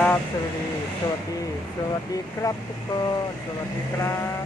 ครับสวัสดีสวัสดี สวัสดีครับทุกคนสวัสดีครับ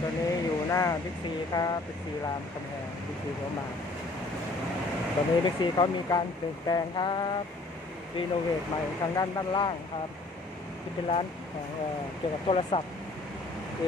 ตอนนี้อยู่หน้าบิ๊กซีครับบิ๊กซีรามคำแหงบิ๊กซีหัวหมากตอนนี้บิ๊กซีเขามีการเปลี่ยนแปลงครับรีโนเวทใหม่ทางด้านด้านล่างครับที่เป็นร้านเเกี่ยวกับโทรศัพท์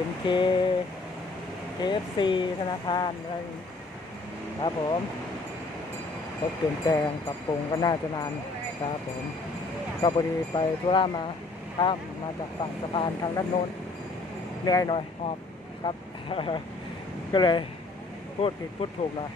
MK KFC ธนาคารอะไรครับผมเขาเปลี่ยนแปลงปรับปรุงก็น่าจะนานครับผม ก็พอดีไปธุระมาข้ามมาจากฝั่งสะพานทางด้านโน้นเหนื่อยหน่อยหอบครับ ก็เลยพูดผิดพูดถูกหน่อย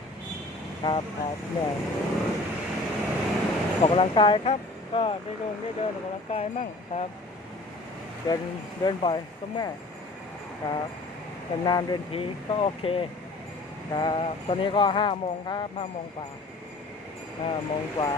ครับหอบเหนื่อยออกกำลังกายครับ ก็ได้เดินได้เดินออกกำลังกายมั่งครับ เดินเดินบ่อยก็เมื่อครับนานเดินทีก็โอเคครับตอนนี้ก็ห้าโมงครับห้าโมงกว่าห้าโมงกว่า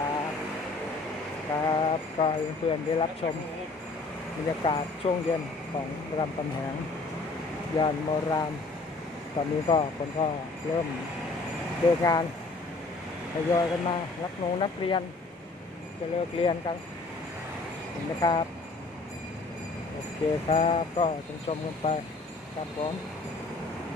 ครับ ก็ให้เพื่อนได้รับชมบรรยากาศช่วงเย็นของรำตำแหงยานโมราม ตอนนี้ก็คนก็เริ่มเลิกงานทยอยกันมานักหนูนักเรียน จะเลิกเรียนกันเห็นไหมครับ โอเคครับก็ชมชมกันไปครับผม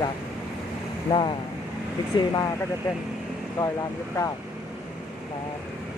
จากหน้าพิกซีมาก็จะเป็นซอยรามยี่สิบเก้า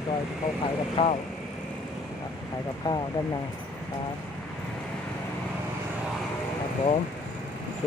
ซอยเขาขายกับข้าวขายกับข้าวด้านในครับครับผมโอเค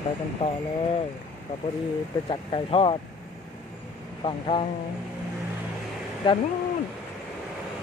ไปกันต่อเลยก็พอดีไปจัดไก่ทอด ฝั่งทางด้านนู้น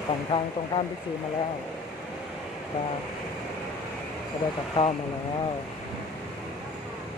ฝั่งทางตรงข้ามพิกซีมาแล้วครับก็ได้กับข้าวมาแล้ว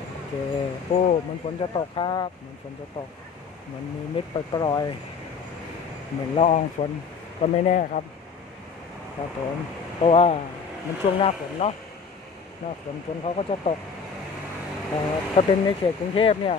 โอเคโอ้เหมันฝนจะตกครับ เหมือนฝนจะตก เหมือนมีเม็ดปล่อย เหมือนละอองฝนก็ไม่แน่ครับครับผมเพราะว่ามันช่วงหน้าฝนเนาะหน้าฝนฝนเขาก็จะตกถ้าเป็นในเขตกรุงเทพเนี่ย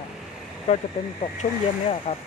ก็จะเป็นตกช่วงเย็นเนี่ยครับ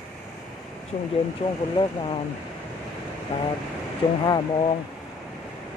ช่วงเย็นช่วงคนเลิกงานครับช่วงห้าโมง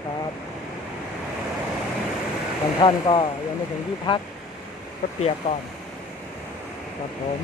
ครับบางท่านก็ยังไม่ถึงที่พักก็เปียกก่อนครับผม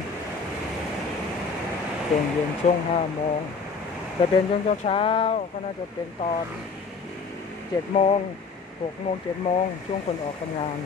ช่วงเย็นช่วงห้าโมง จะเป็นช่วงเช้าๆก็น่าจะเป็นตอนเจ็ดโมงหกโมงเจ็ดโมงช่วงคนออกทำงาน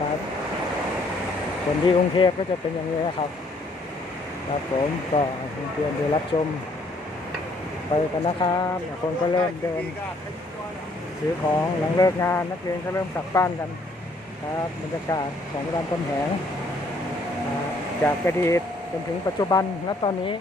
ครับส่วนที่กรุงเทพก็จะเป็นอย่างนี้นะครับ ครับผมก็เตรียมๆได้รับชม ไปกันนะครับคนก็เริ่มเดินซื้อของหลังเลิกงานนักเรียนก็เริ่มกลับบ้านกันครับบรรยากาศของรามคำแหงอ่าจากอดีตจนถึงปัจจุบันณตอนนี้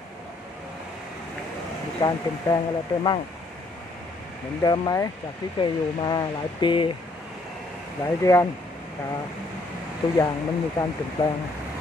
มีการเปลี่ยนแปลงอะไรไปมั่ง เหมือนเดิมไหม จากที่เคยอยู่มาหลายปี หลายเดือนครับทุกอย่างมันมีการเปลี่ยนแปลง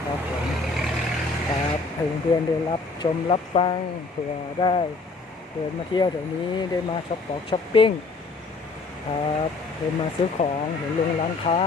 ครับผมครับให้เพื่อนได้รับชมรับฟังเผื่อได้เดินมาเที่ยวแถวนี้ได้มาช็อปปอกช้อปปิ้งครับได้มาซื้อของเห็นลงร้านค้า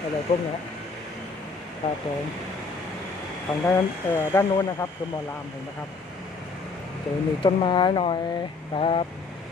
อะไรพวกนี้ครับผมฝั่งด้านด้านโน้นนะครับคือมอลามเห็นไหมครับ จะมีต้นไม้หน่อยครับ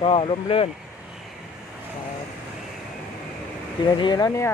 ก็ร่มเรื่นกี่นาทีแล้วเนี่ย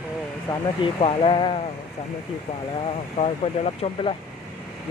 โอ้สามนาทีกว่าแล้วสามนาทีกว่าแล้วก็ควรจะรับชมไปเลย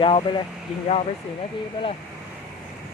ยาวไปเลย ยิงยาวไปสี่นาทีไปเลย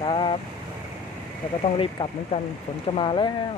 ครับแล้วก็ต้องรีบกลับเหมือนกันฝนจะมาแล้ว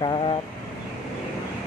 ครับ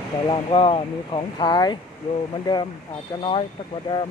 แต่รามก็มีของขายอยู่เหมือนเดิม อาจจะน้อยสักกว่าเดิม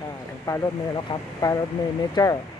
อ่าถึงป้ายรถเมล์แล้วครับป้ายรถเมล์เมเจอร์ก็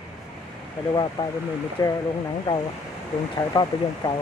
เรียกว่าป้ายเป็นหนึ่งไปเจอโรงหนังเก่าโรงฉายภาพยนตร์เก่า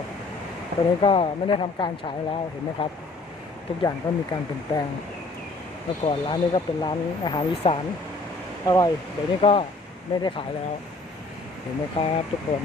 ตอนนี้ก็ไม่ได้ทำการฉายแล้วเห็นไหมครับ ทุกอย่างก็มีการเปลี่ยนแปลงเมื่อก่อนร้านนี้ก็เป็นร้านอาหารอีสานอร่อยเดี๋ยวนี้ก็ไม่ได้ขายแล้ว เห็นไหมครับทุกคน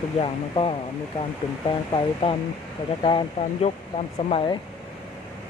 ทุกอย่างมันก็มีการเปลี่ยนแปลงไปตามสถานการณ์ตามยุคตามสมัย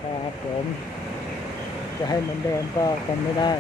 ครับผมจะให้เหมือนเดิมก็คงไม่ได้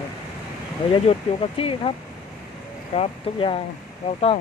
เราจะหยุดอยู่กับที่ครับ ครับทุกอย่างเราต้อง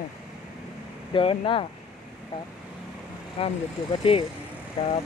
เดินหน้าครับห้ามหยุดอยู่กับที่ครับ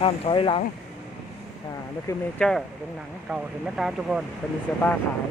ห้ามถอยหลังอ่านี่คือเมเจอร์โรงหนังเก่าเห็นไหมครับทุกคนเป็นมีเสื้อผ้าขาย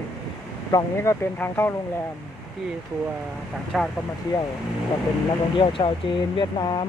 ตรงนี้ก็เป็นทางเข้าโรงแรมที่ทัวร์ต่างชาติเข้ามาเที่ยว ก็เป็นนักท่องเที่ยวชาวจีนเวียดนาม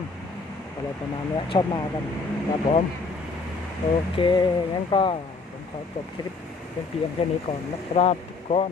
อะไรประมาณนี้ชอบมากันครับผมโอเคงั้นก็ผมขอจบคลิปเป็นเพียงแค่นี้ก่อนนะครับทุกคน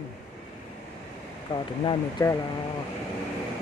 ก็ถึงหน้าเมเจอร์แล้ว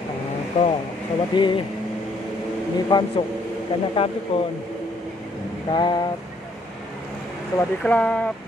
อ่าก็สวัสดี มีความสุขกันนะครับทุกคนครับ สวัสดีครับ